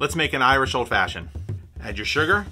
Let's make an Irish Old Fashioned. Add your sugar,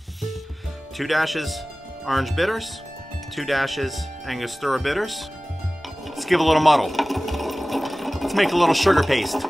two dashes orange bitters, two dashes Angostura bitters. Let's give a little muddle. Let's make a little sugar paste.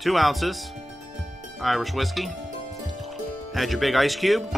Two ounces Irish whiskey. Add your big ice cube,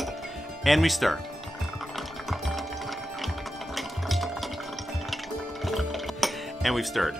and we stir. And we've stirred.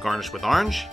Garnish with orange.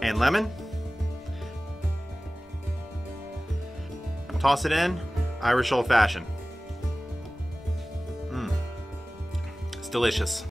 And lemon. Toss it in. Irish old fashioned. Mmm. It's delicious.